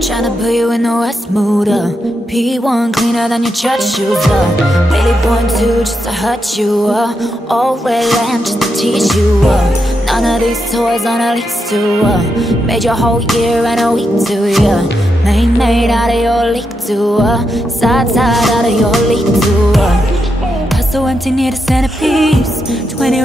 Tryna put you in the West mood uh. P1 cleaner than your church shoes uh. Baby, born two just to hurt you uh. All red lamb just to tease you uh. None of these toys on a lease to uh. Made your whole year and a week to yeah. Made Main made out of your league to uh. Side side out of your league to uh. Hustle empty need a centerpiece 20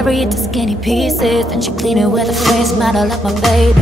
that ivory into skinny pieces Then she clean it with a face model like my baby.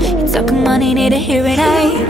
You talking money, need a hearing aid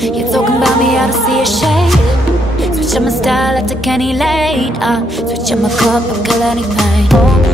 You talking about me, I don't see a shade. Switch up my style, I take any lane uh, Switch up my cup, I kill any pain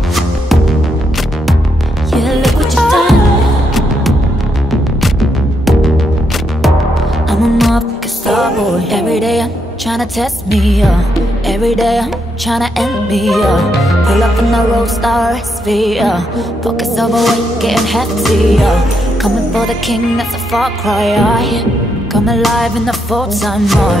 boy Every day I'm tryna test me, uh. Every day I'm tryna end me, uh. Pull up in the Roadster SV, uh. Focus overweight, getting hefty, uh. Coming for the king, that's a far cry, I Come alive in the full-time boy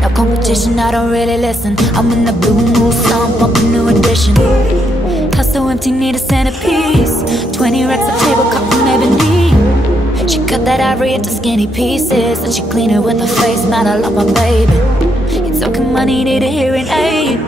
No competition, I don't really listen. I'm in the blue Mulsanne, bumping new edition. House so empty, need a centerpiece. 20 racks of table, cup cut that ivory into skinny pieces. And she clean it with her face, man, I love my baby. You talking money, need a hearing aid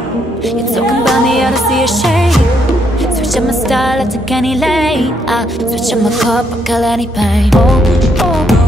You talking about me, I don't see a shade Switch up my style, I take any lane. I switch up my cup, I kill any pain. Oh, oh, oh,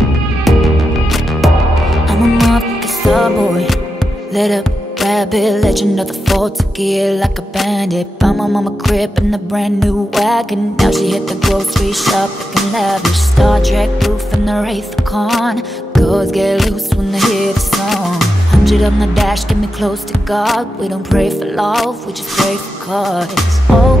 Lit up rabbit, legend of the fourth gear like a bandit. Found my mama crib in a brand new wagon. Now she hit the grocery shop looking lavish. Star Trek roof in the Wraith Khan. Girls get loose when they hear the song. Hundred on the dash, get me close to God. We don't pray for love, we just pray for cause oh,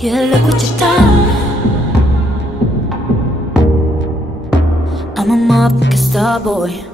Yeah, look what you've done. I'm a motherfucking star boy